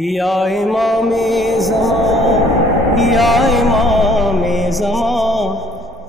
या इमाम जमा या इमाम जमा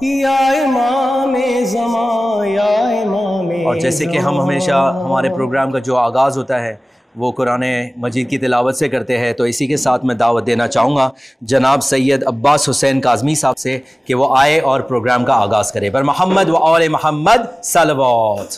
या इमाम जमा या इमाम और जैसे कि हम हमेशा हमारे प्रोग्राम का जो आगाज़ होता है वो कुरान मजीद की तिलावत से करते हैं तो इसी के साथ मैं दावत देना चाहूँगा जनाब सैयद अब्बास हुसैन काजमी साहब से कि वो आए और प्रोग्राम का आगाज़ करें। पर मोहम्मद व और मोहम्मद सलवात।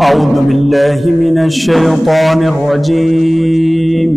أعوذ بالله من الشيطان الرجيم.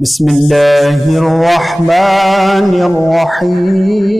بسم الله الرحمن الرحيم.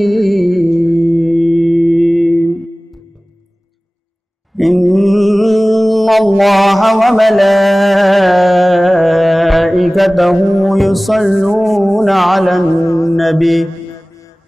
إن الله وملائكته يصلون على النبي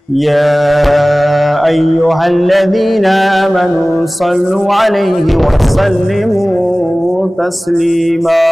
يا أيها الذين آمنوا صلوا عليه وسلموا تسليما.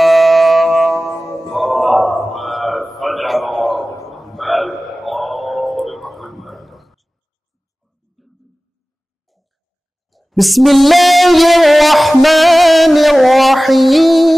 بسم الله الرحمن الرحيم.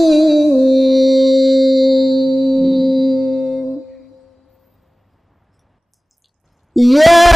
يا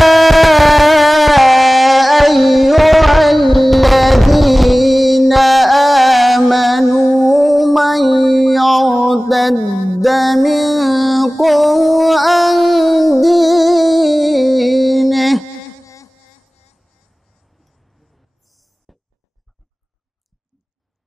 أيها الذين آمنوا من يرتد منكم عن دينه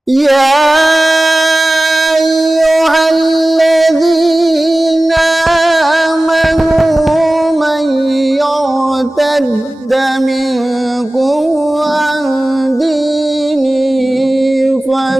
يا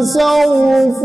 فسوف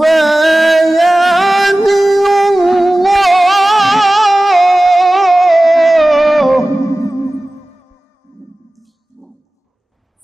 يأتي الله.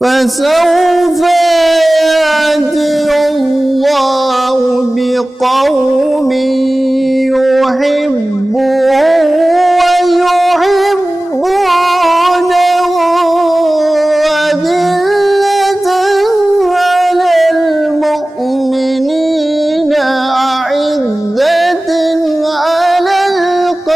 فسوف يأتي الله بقوم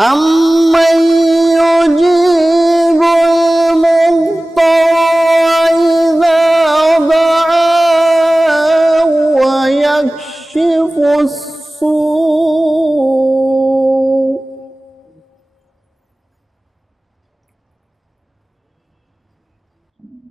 أمن يجيب المضطر إذا دعاه ويكشف السوء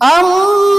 أمن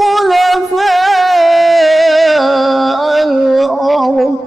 خلفاء الأرض.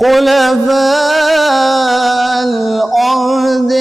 خلفاء الأرض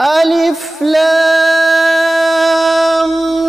ألف لام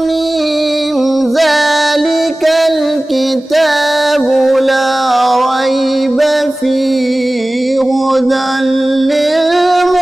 ميم. ذلك الكتاب لا ريب فيه. هدى للمتقين.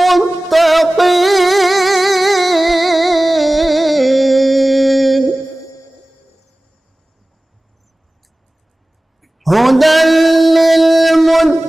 هدى للمتقين.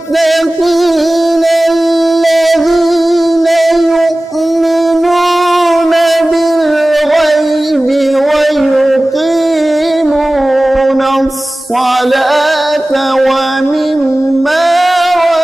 الصلاة ومما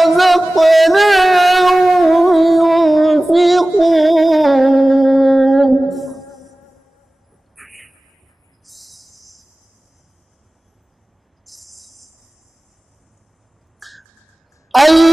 رزقناهم ينفقون. الذين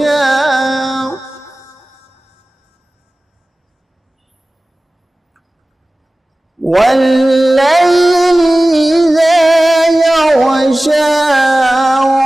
يغشى والليل إذا يغشى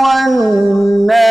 والنهار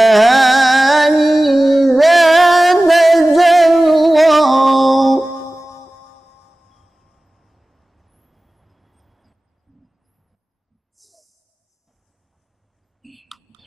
إذا تجلى.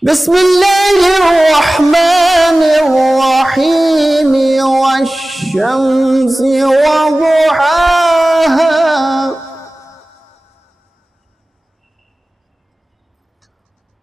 بسم الله الرحمن الرحيم والشمس وضحاها.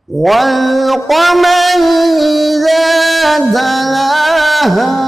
والقمر إذا تلاها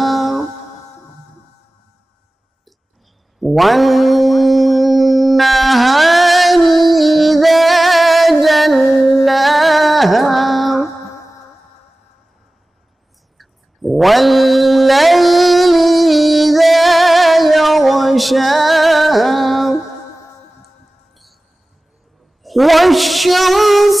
والشمس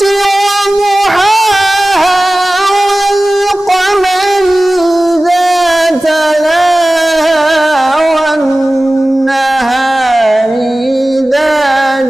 وضحاها والقمر إذا تلاها والنهار إذا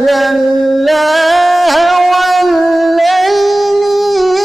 جلاها والليل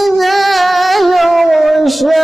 إذا يغشاها.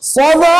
صدق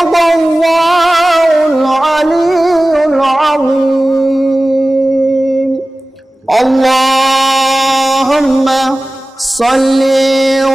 صل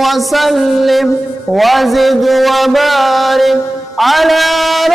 وسلم وزد وبارك على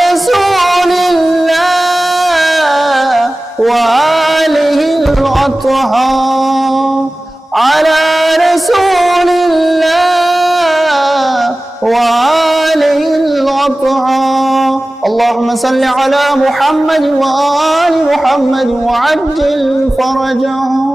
رسول الله وآله الأطهار على رسول الله وآله الأطهار. اللهم صل على محمد وآل محمد وعجل فرجهم.